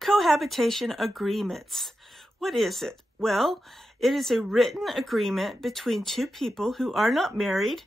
Cohabitation agreements. What is it? Well, it is a written agreement between two people who are not married,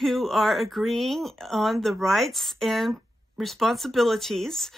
who are agreeing on the rights and responsibilities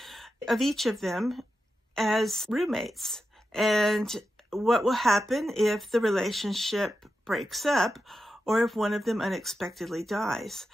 of each of them as roommates. And what will happen if the relationship breaks up or if one of them unexpectedly dies.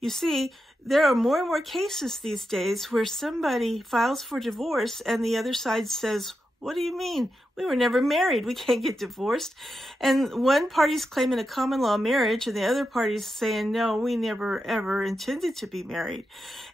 You see, there are more and more cases these days where somebody files for divorce and the other side says, what do you mean? We were never married. We can't get divorced. And one party's claiming a common law marriage and the other party's saying, no, we never ever intended to be married.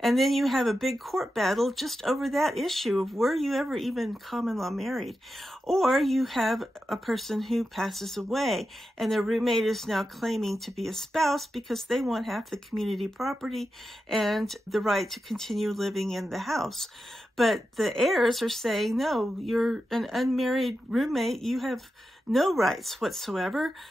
And then you have a big court battle just over that issue of were you ever even common law married? Or you have a person who passes away and their roommate is now claiming to be a spouse because they want half the community property and the right to continue living in the house. But the heirs are saying, no, you're an unmarried roommate. You have no rights whatsoever.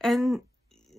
And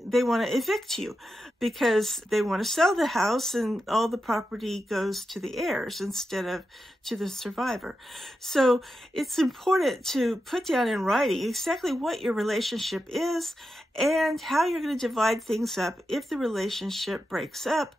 they want to evict you because they want to sell the house and all the property goes to the heirs instead of to the survivor. So it's important to put down in writing exactly what your relationship is and how you're going to divide things up if the relationship breaks up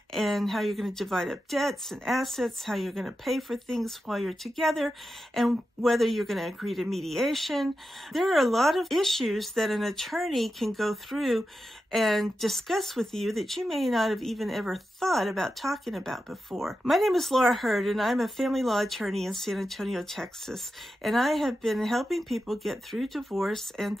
and how you're going to divide up debts and assets, how you're going to pay for things while you're together, and whether you're going to agree to mediation. There are a lot of issues that an attorney can go through and discuss with you that you may not have even ever thought about talking about before. My name is Laura Heard and I'm a family law attorney in San Antonio, Texas, and I have been helping people get through divorce and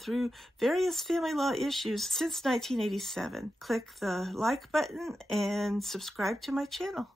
through various family law issues since 1987. Click the like button and subscribe to my channel.